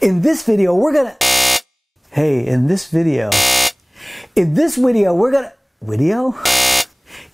In this video, we're gonna, hey, in this video, in this video, we're gonna, video?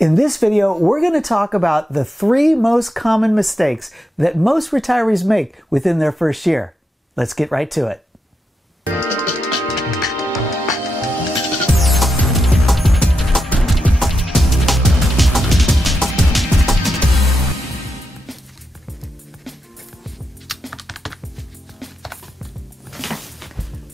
In this video, we're gonna talk about the three most common mistakes that most retirees make within their first year. Let's get right to it.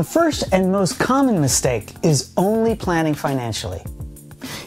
The first and most common mistake is only planning financially.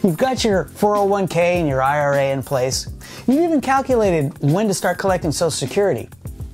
You've got your 401k and your IRA in place. You've even calculated when to start collecting Social Security.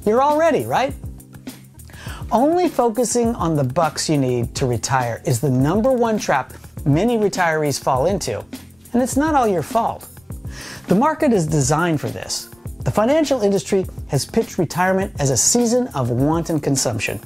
You're all ready, right? Only focusing on the bucks you need to retire is the number one trap many retirees fall into. And it's not all your fault. The market is designed for this. The financial industry has pitched retirement as a season of wanton consumption.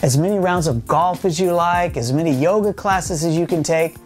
As many rounds of golf as you like, as many yoga classes as you can take.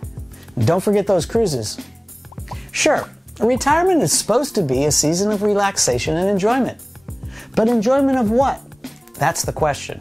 Don't forget those cruises. Sure, retirement is supposed to be a season of relaxation and enjoyment. But enjoyment of what? That's the question.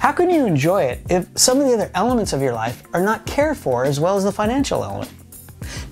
How can you enjoy it if some of the other elements of your life are not cared for as well as the financial element?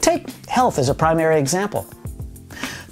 Take health as a primary example.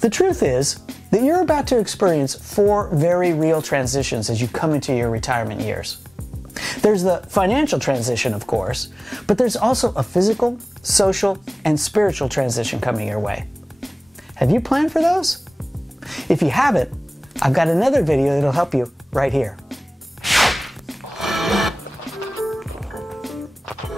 The truth is that you're about to experience four very real transitions as you come into your retirement years. There's the financial transition, of course, but there's also a physical, social, and spiritual transition coming your way. Have you planned for those? If you haven't, I've got another video that'll help you right here.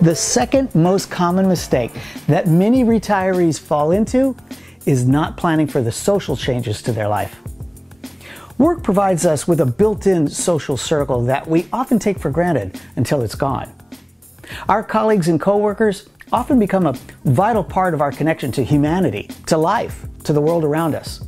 The second most common mistake that many retirees fall into is not planning for the social changes to their life. Work provides us with a built in social circle that we often take for granted until it's gone. Our colleagues and coworkers often become a vital part of our connection to humanity, to life, to the world around us.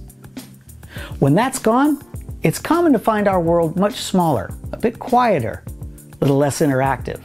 When that's gone, it's common to find our world much smaller, a bit quieter, a little less interactive.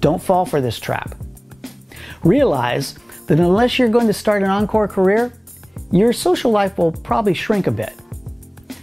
Don't fall for this trap. Realize that unless you're going to start an encore career, your social life will probably shrink a bit.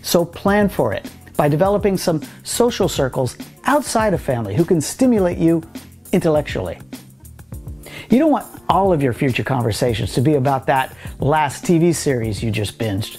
So plan for it by developing some social circles outside of family who can stimulate you intellectually. You don't want all of your future conversations to be about that last TV series you just binged.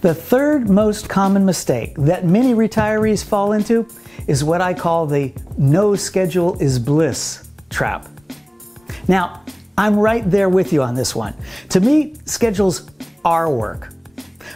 The third most common mistake that many retirees fall into is what I call the no schedule is bliss trap. Now, I'm right there with you on this one. To me, schedules are work.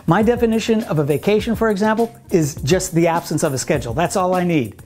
My definition of a vacation, for example, is just the absence of a schedule. That's all I need.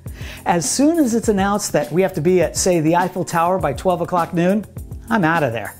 As soon as it's announced that we have to be at, say, the Eiffel Tower by 12 o'clock noon, I'm out of there.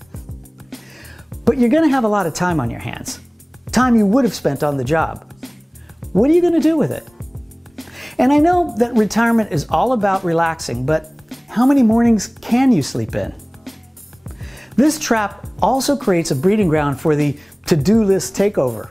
But you're going to have a lot of time on your hands time you would have spent on the job. What are you going to do with it? And I know that retirement is all about relaxing, but how many mornings can you sleep in? This trap also creates a breeding ground for the to do list takeover.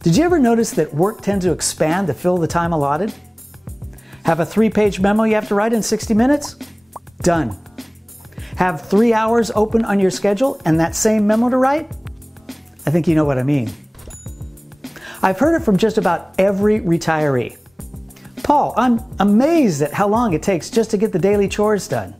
Did you ever notice that work tends to expand to fill the time allotted? Have a three page memo you have to write in 60 minutes? Done. Have three hours open on your schedule and that same memo to write? I think you know what I mean. I've heard it from just about every retiree. I'm amazed at how long it takes just to get the daily chores done.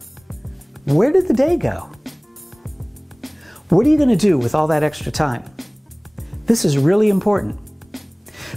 Where did the day go? What are you going to do with all that extra time? This is really important.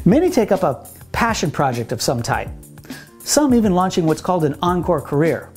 Many take up a passion project of some type, some even launching what's called an encore career.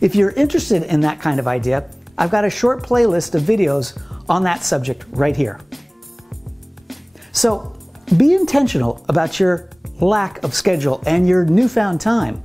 If you're interested in that kind of idea, I've got a short playlist of videos on that subject right here. So be intentional about your lack of schedule and your newfound time.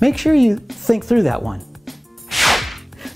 Make sure you think through that one.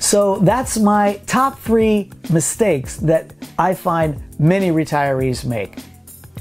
So that's my top three mistakes that I find many retirees make.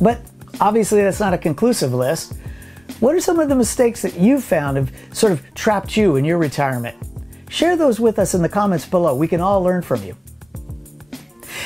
But obviously, that's not a conclusive list. What are some of the mistakes that you've found have sort of trapped you in your retirement? Share those with us in the comments below. We can all learn from you.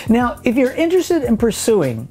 Now, if you're interested in pursuing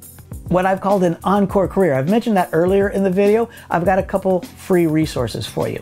what I've called an encore career, I've mentioned that earlier in the video, I've got a couple free resources for you.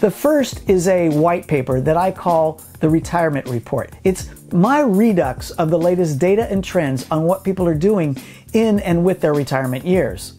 The first is a white paper that I call the Retirement Report. It's my redux of the latest data and trends on what people are doing in and with their retirement years.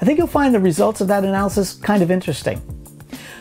I think you'll find the results of that analysis kind of interesting.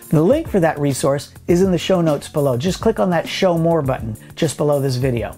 The link for that resource is in the show notes below. Just click on that Show More button just below this video.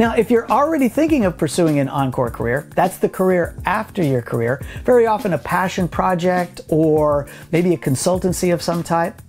Now, if you're already thinking of pursuing an encore career, that's the career after your career, very often a passion project or maybe a consultancy of some type,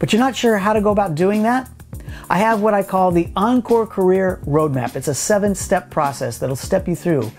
but you're not sure how to go about doing that, I have what I call the Encore Career Roadmap. It's a seven step process that'll step you through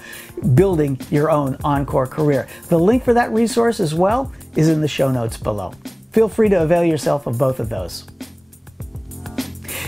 building your own Encore career. The link for that resource as well is in the show notes below. Feel free to avail yourself of both of those.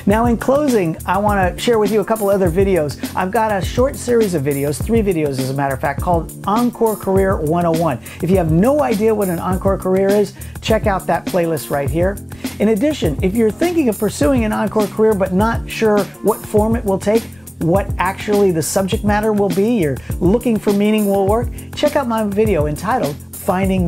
Now in closing, I want to share with you a couple other videos. I've got a short series of videos, three videos as a matter of fact, called Encore Career 101. If you have no idea what an Encore career is, check out that playlist right here. In addition, if you're thinking of pursuing an Encore career but not sure what form it will take, what actually the subject matter will be, you're looking for meaningful work, check out my video entitled Finding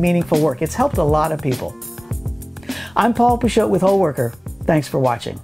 Meaningful Work. It's helped a lot of people. I'm Paul Peixoto with Whole Worker. Thanks for watching.